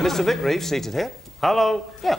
Mr. Vic Reeves, seated here, Hello. yeah,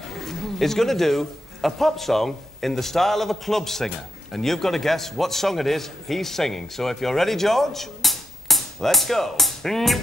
is going to do a pop song in the style of a club singer. And you've got to guess what song it is he's singing. So if you're ready, George, let's go. Who's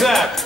that?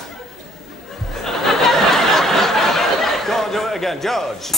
Go on, do it again, George.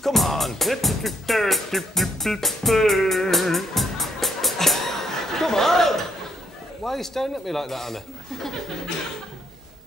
Come on. are you staring at me like that, Anna?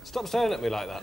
Stop staring at me like that.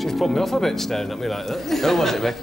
She's put me off a bit staring at me like that. Who was it, Vic?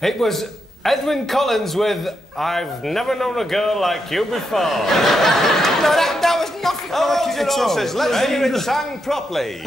It was Edwyn Collins with I've Never Known a Girl Like You Before. No, that, that was nothing Oh, like it at all. horses. Let's hear it sang properly.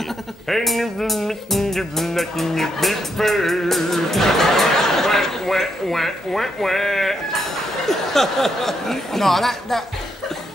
No, that, that,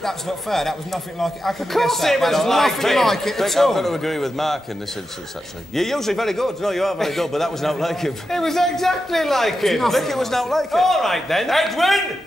that's not fair. That was nothing like it. How can of course it was like nothing it. like it at I've got to agree with Mark in this instance, actually. You're usually very good. No, you are very good, but that was not like him. It was exactly like it. Vic, it was not like it. All right then, Edwyn,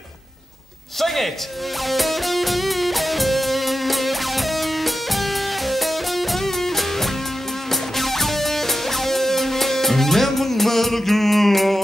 sing it.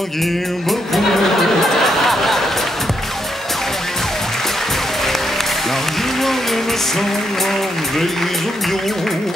You. Now you are in a song days of yore.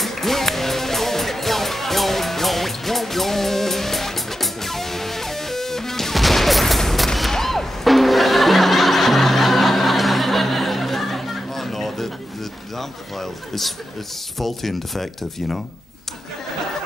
Oh no, the, the, the amplifier is it's faulty and defective, you know.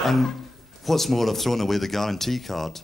And what's more, I've thrown away the guarantee card.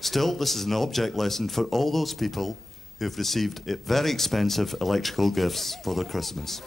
Still, this is an object lesson for all those people who've received very expensive electrical gifts for their Christmas.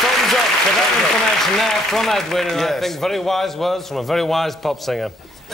Thumbs up for that information there from Edwyn, and I think very wise words from a very wise pop singer.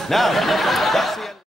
Now, that's the end.